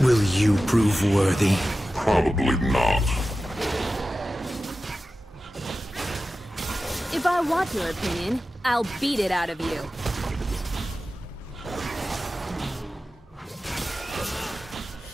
Will you prove worthy? Probably not. If I want your opinion, I'll beat it out of you.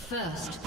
First,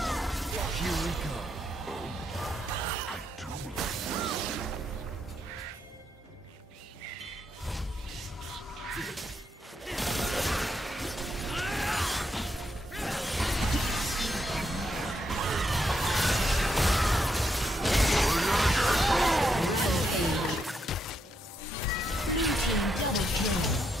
Double kill.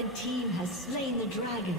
Red team has slain the dragon.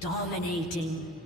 Dominating.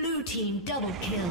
Blue team double kill.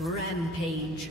Rampage.